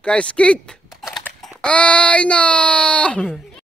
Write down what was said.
Guys, skate! Ay, no!